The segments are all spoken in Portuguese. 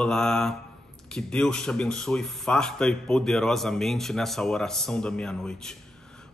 Olá, que Deus te abençoe farta e poderosamente nessa oração da meia-noite.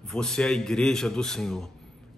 Você é a igreja do Senhor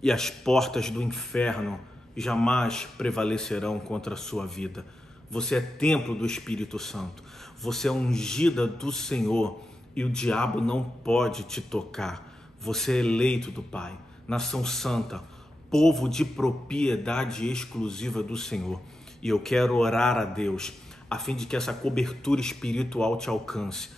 e as portas do inferno jamais prevalecerão contra a sua vida. Você é templo do Espírito Santo. Você é ungida do Senhor e o diabo não pode te tocar. Você é eleito do Pai, nação santa, povo de propriedade exclusiva do Senhor. E eu quero orar a Deus a fim de que essa cobertura espiritual te alcance,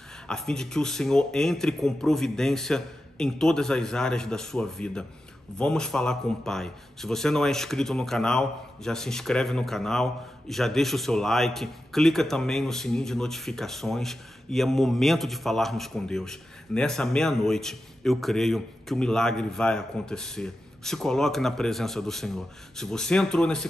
a fim de que o Senhor entre com providência em todas as áreas da sua vida. Vamos falar com o Pai. Se você não é inscrito no canal, já se inscreve no canal, já deixa o seu like, clica também no sininho de notificações e é momento de falarmos com Deus. Nessa meia-noite, eu creio que o milagre vai acontecer. Se coloque na presença do Senhor. Se você entrou nesse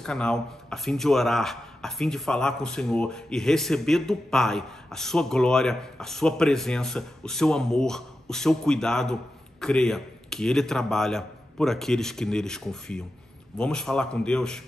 canal a fim de orar, a fim de falar com o Senhor e receber do Pai a sua glória, a sua presença, o seu amor, o seu cuidado, creia que Ele trabalha por aqueles que neles confiam. Vamos falar com Deus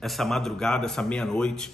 essa madrugada, essa meia-noite.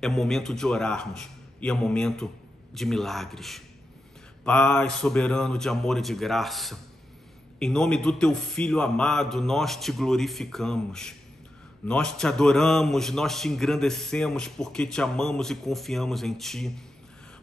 É momento de orarmos e é momento de milagres. Pai soberano de amor e de graça, em nome do teu Filho amado, nós te glorificamos. Nós te adoramos, nós te engrandecemos porque te amamos e confiamos em ti.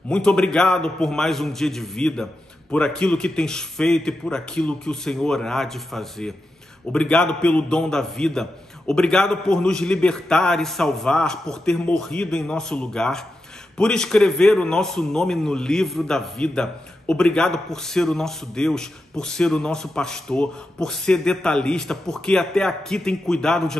Muito obrigado por mais um dia de vida, por aquilo que tens feito e por aquilo que o Senhor há de fazer. Obrigado pelo dom da vida. Obrigado por nos libertar e salvar, por ter morrido em nosso lugar, por escrever o nosso nome no livro da vida. Obrigado por ser o nosso Deus, por ser o nosso pastor, por ser detalhista, porque até aqui tem cuidado de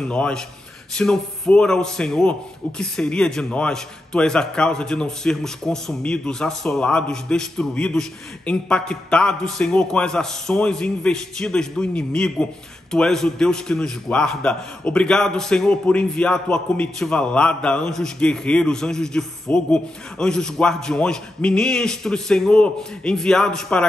nós. Se não for ao Senhor, o que seria de nós? Tu és a causa de não sermos consumidos, assolados, destruídos, impactados, Senhor, com as ações e investidas do inimigo. Tu és o Deus que nos guarda. Obrigado, Senhor, por enviar tua comitiva alada, anjos guerreiros, anjos de fogo, anjos guardiões, ministros, Senhor, enviados para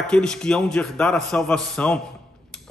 aqueles que hão de herdar a salvação.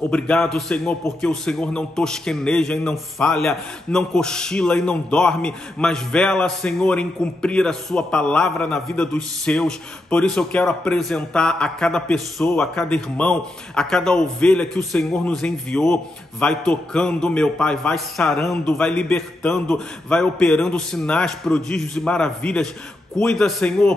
Obrigado, Senhor, porque o Senhor não tosqueneja e não falha, não cochila e não dorme, mas vela, Senhor, em cumprir a Sua palavra na vida dos seus. Por isso eu quero apresentar a cada pessoa, a cada irmão, a cada ovelha que o Senhor nos enviou. Vai tocando, meu Pai, vai sarando, vai libertando, vai operando sinais, prodígios e maravilhas Cuida, Senhor,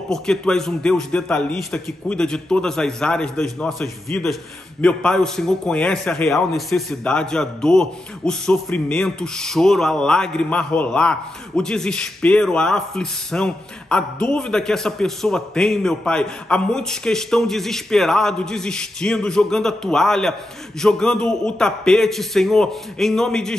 porque tu és um Deus detalhista que cuida de todas as áreas das nossas vidas. Meu Pai, o Senhor conhece a real necessidade, a dor, o sofrimento, o choro, a lágrima a rolar, o desespero, a aflição, a dúvida que essa pessoa tem, meu Pai. Há muitos que estão desesperados, desistindo, jogando a toalha, jogando o tapete, Senhor, em nome de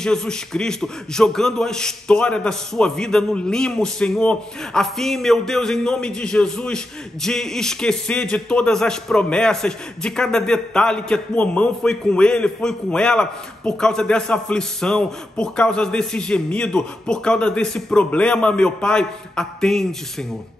Jesus Cristo, jogando a história da sua vida no limo, Senhor, a fim, meu Deus, em nome de Jesus, de esquecer de todas as promessas, de cada detalhe que a tua mão foi com ele, foi com ela, por causa dessa aflição, por causa desse gemido, por causa desse problema, meu Pai. Atende, Senhor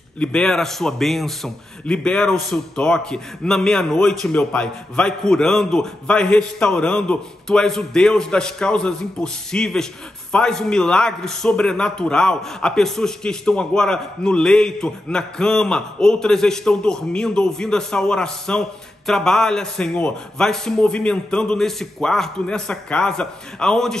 libera a sua bênção, libera o seu toque. Na meia-noite, meu Pai, vai curando, vai restaurando. Tu és o Deus das causas impossíveis. Faz um milagre sobrenatural. Há pessoas que estão agora no leito, na cama, outras estão dormindo, ouvindo essa oração. Trabalha, Senhor, vai se movimentando nesse quarto, nessa casa, aonde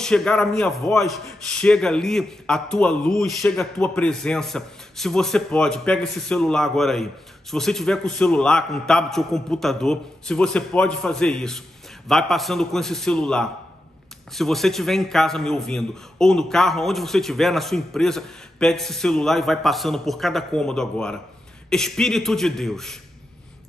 chegar a minha voz, chega ali a tua luz, chega a tua presença. Se você pode, pega esse celular agora aí. Se você tiver com celular, com tablet ou computador, se você pode fazer isso, vai passando com esse celular. Se você estiver em casa me ouvindo, ou no carro, onde você estiver, na sua empresa, pega esse celular e vai passando por cada cômodo agora. Espírito de Deus,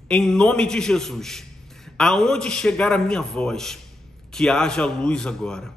em nome de Jesus, aonde chegar a minha voz, que haja luz agora,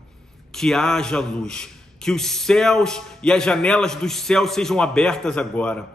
que haja luz, que os céus e as janelas dos céus sejam abertas agora.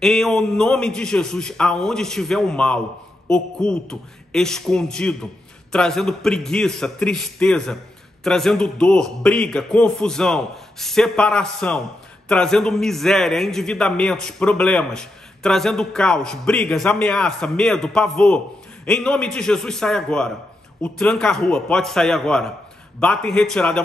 Em o nome de Jesus, aonde estiver o mal, oculto, escondido, trazendo preguiça, tristeza, trazendo dor, briga, confusão, separação, trazendo miséria, endividamentos, problemas, trazendo caos, brigas, ameaça, medo, pavor. Em nome de Jesus, sai agora. O tranca-rua pode sair agora. Bata em retirada. É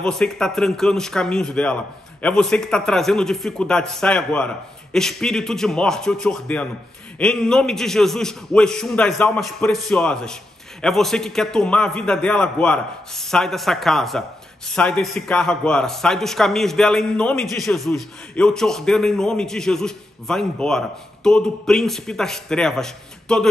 você que está trancando os caminhos dela. É você que está trazendo dificuldade. Sai agora. Espírito de morte, eu te ordeno. Em nome de Jesus, o Exum das almas preciosas. É você que quer tomar a vida dela agora. Sai dessa casa. Sai desse carro agora, sai dos caminhos dela em nome de Jesus. Eu te ordeno em nome de Jesus, vá embora. Todo príncipe das trevas, todo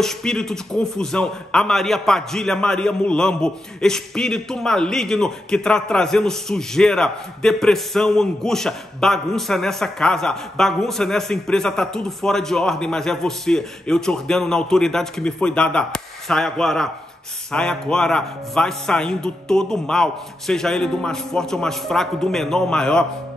espírito de confusão, a Maria Padilha, a Maria Mulambo, espírito maligno que está trazendo sujeira, depressão, angústia, bagunça nessa casa, bagunça nessa empresa, tá tudo fora de ordem, mas é você. Eu te ordeno na autoridade que me foi dada. Sai agora Sai agora, vai saindo todo o mal, seja ele do mais forte ou mais fraco, do menor ou maior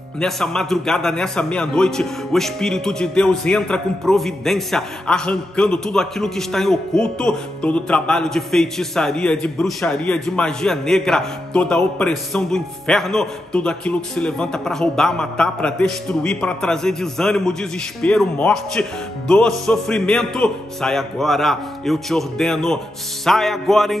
Nessa madrugada, nessa meia-noite, o Espírito de Deus entra com providência, arrancando tudo aquilo que está em oculto, todo trabalho de feitiçaria, de bruxaria, de magia negra, toda a opressão do inferno, tudo aquilo que se levanta para roubar, matar, para destruir, para trazer desânimo, desespero, morte, do sofrimento. Sai agora, eu te ordeno, sai agora em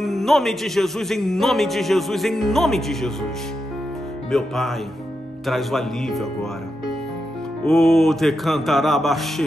nome de Jesus, em nome de Jesus, em nome de Jesus. Meu Pai traz o alívio agora. Oh, te cantará,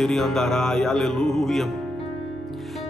e andarai, aleluia.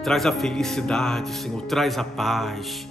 Traz a felicidade, Senhor, traz a paz.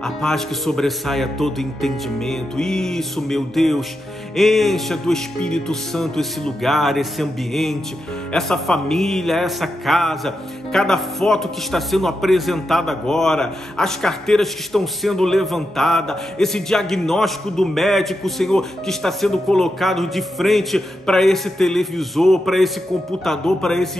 A paz que sobressaia todo entendimento. Isso, meu Deus, encha do Espírito Santo esse lugar, esse ambiente, essa família, essa casa cada foto que está sendo apresentada agora, as carteiras que estão sendo levantadas, esse diagnóstico do médico, Senhor, que está sendo colocado de frente para esse televisor, para esse computador, para esse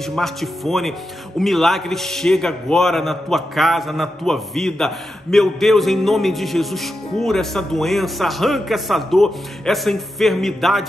smartphone. O milagre chega agora na tua casa, na tua vida. Meu Deus, em nome de Jesus, cura essa doença, arranca essa dor, essa enfermidade,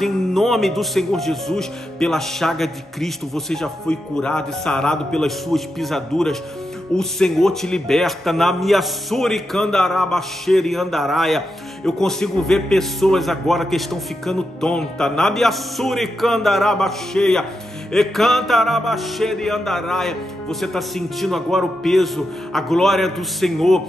em nome do Senhor Jesus. Pela chaga de Cristo, você já foi curado e sarado pelas suas pisaduras. O Senhor te liberta na suricandaraba e andaraia. Eu consigo ver pessoas agora que estão ficando tonta. Na minha suricandaraba cheia e cantarabaxere andaraia. Você está sentindo agora o peso, a glória do Senhor,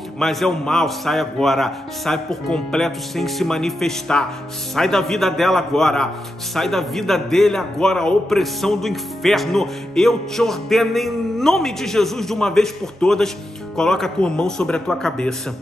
mas é o mal. Sai agora, sai por completo sem se manifestar. Sai da vida dela agora, sai da vida dele agora, a opressão do inferno. Eu te ordeno em nome de Jesus, de uma vez por todas, coloca a tua mão sobre a tua cabeça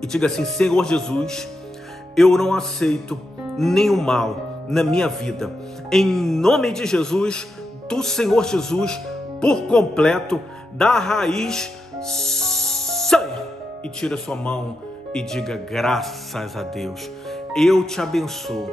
e diga assim: Senhor Jesus, eu não aceito nenhum mal na minha vida. Em nome de Jesus, do Senhor Jesus, por completo, da raiz, saia e tira sua mão e diga graças a Deus. Eu te abençoo.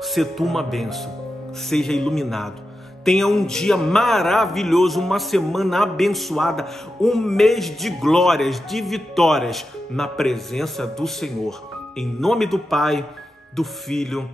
Se tu uma benção, seja iluminado. Tenha um dia maravilhoso, uma semana abençoada, um mês de glórias, de vitórias na presença do Senhor. Em nome do Pai, do Filho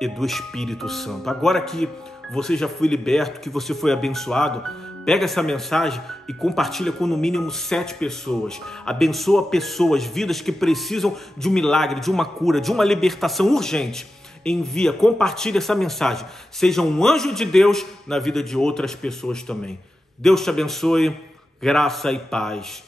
e do Espírito Santo. Agora que você já foi liberto, que você foi abençoado, pega essa mensagem e compartilha com no mínimo sete pessoas. Abençoa pessoas, vidas que precisam de um milagre, de uma cura, de uma libertação urgente. Envia, compartilha essa mensagem. Seja um anjo de Deus na vida de outras pessoas também. Deus te abençoe, graça e paz.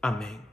Amém.